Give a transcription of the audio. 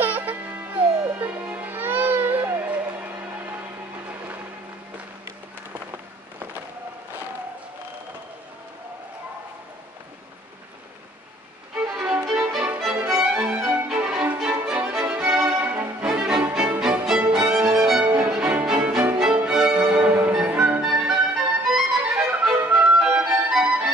哼 哼